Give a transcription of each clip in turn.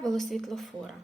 Правило світлофора.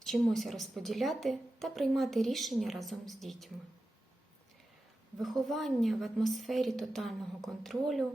Вчимося розподіляти та приймати рішення разом з дітьми. Виховання в атмосфері тотального контролю,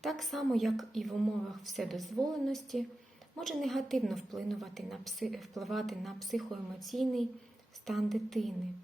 так само як і в умовах вседозволеності, може негативно вплинувати на пси- впливати на психоемоційний стан дитини,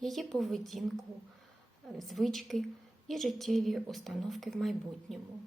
її поведінку, звички і життєві установки в майбутньому.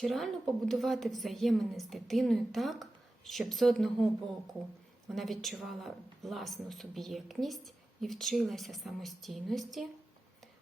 Чи реально побудувати взаємини з дитиною так, щоб з одного боку вона відчувала власну суб'єктність і вчилася самостійності,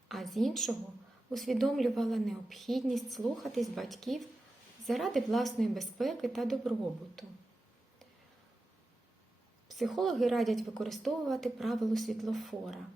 а з іншого усвідомлювала необхідність слухатись батьків заради власної безпеки та добробуту. Психологи радять використовувати правило світлофора.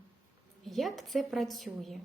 Як це працює?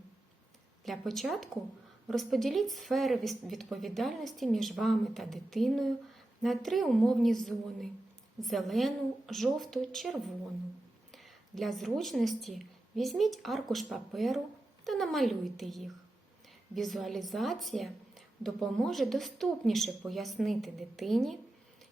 Для початку розподіліть сфери відповідальності між вами та дитиною на три умовні зони зелену, жовту, червону. Для зручності візьміть аркуш паперу та намалюйте їх. Візуалізація допоможе доступніше пояснити дитині,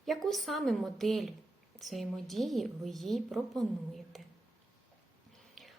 яку саме модель взаємодії ви їй пропонуєте.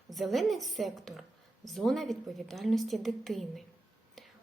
Зелений сектор зона відповідальності дитини.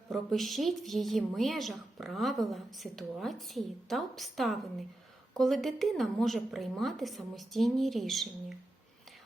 Пропишіть в її межах правила, ситуації та обставини, коли дитина може приймати самостійні рішення.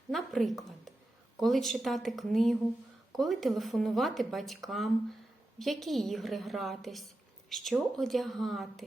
Наприклад, коли читати книгу, коли телефонувати батькам, в які ігри гратись, що одягати,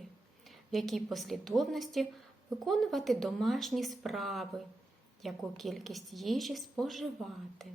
в якій послідовності виконувати домашні справи, яку кількість їжі споживати.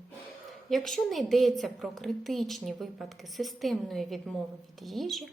Якщо не йдеться про критичні випадки системної відмови від їжі, е,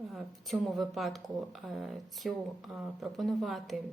в цьому випадку е, цю е, пропонувати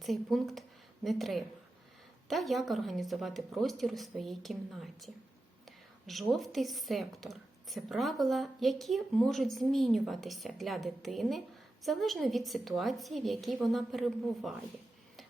цей пункт не треба. Та як організувати простір у своїй кімнаті. Жовтий сектор це правила, які можуть змінюватися для дитини залежно від ситуації, в якій вона перебуває,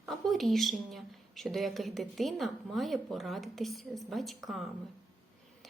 або рішення, щодо яких дитина має порадитись з батьками,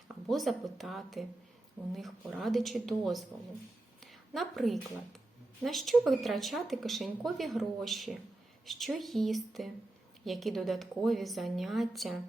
або запитати у них поради чи дозволу. Наприклад, на що витрачати кишенькові гроші, що їсти, які додаткові заняття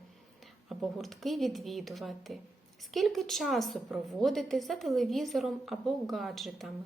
або гуртки відвідувати, скільки часу проводити за телевізором або гаджетами,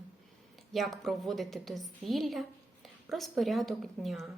як проводити дозвілля, розпорядок дня.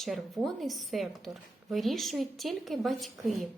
Червоний сектор вирішують тільки батьки.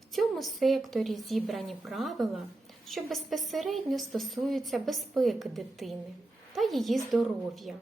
В цьому секторі зібрані правила, що безпосередньо стосуються безпеки дитини та її здоров'я.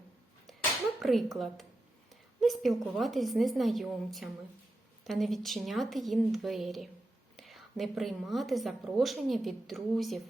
Наприклад, не спілкуватись з незнайомцями та не відчиняти їм двері, не приймати запрошення від друзів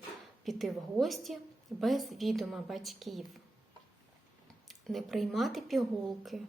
піти в гості без відома батьків, не приймати пігулки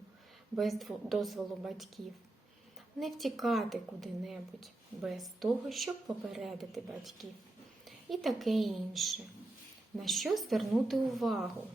без дозволу батьків, не втікати куди-небудь без того, щоб попередити батьків, і таке інше. На що звернути увагу?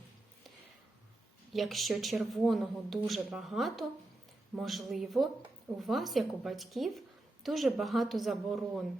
Якщо червоного дуже багато, можливо, у вас, як у батьків, дуже багато заборон,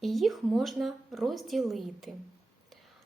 і їх можна розділити.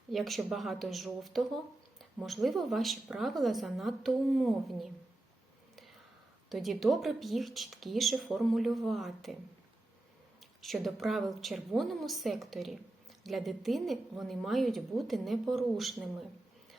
Якщо багато жовтого, можливо, ваші правила занадто умовні. Тоді добре б їх чіткіше формулювати. Щодо правил в червоному секторі, для дитини вони мають бути непорушними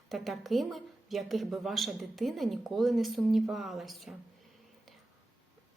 та такими, в яких би ваша дитина ніколи не сумнівалася.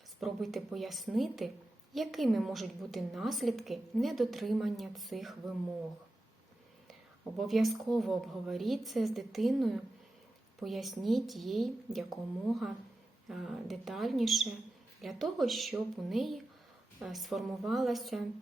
Спробуйте пояснити, якими можуть бути наслідки недотримання цих вимог. Обов'язково обговоріть це з дитиною, поясніть їй якомога детальніше для того, щоб у неї сформувалася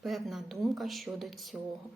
певна думка щодо цього.